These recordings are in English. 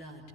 Blood.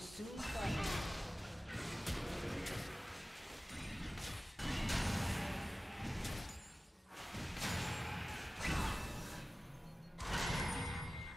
Soon fall.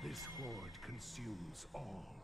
This horde consumes all.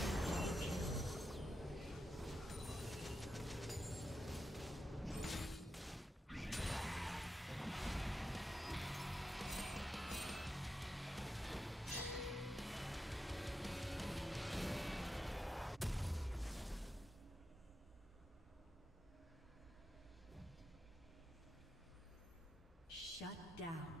Down.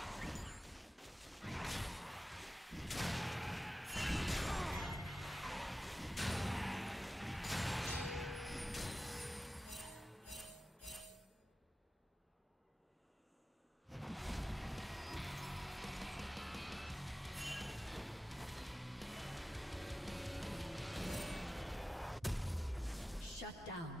Shut down.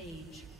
Rampage.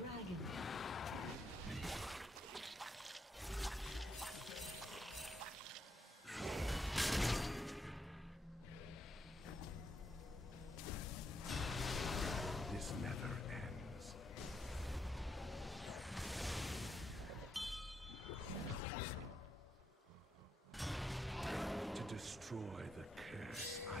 Destroy the curse, I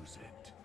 use it.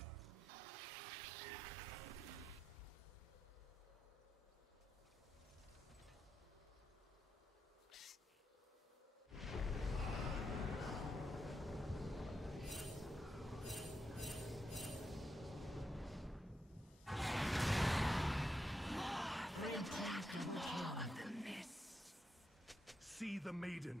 See the maiden.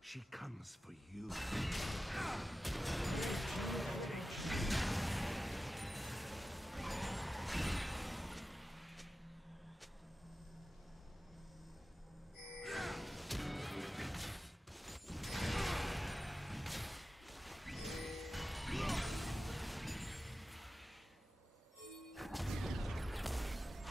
She comes for you.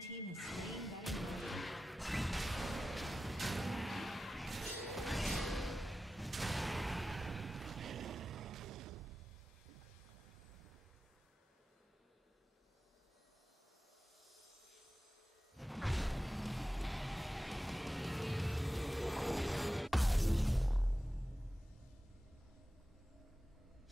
Team has slain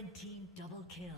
Red team double kill.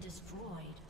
destroyed.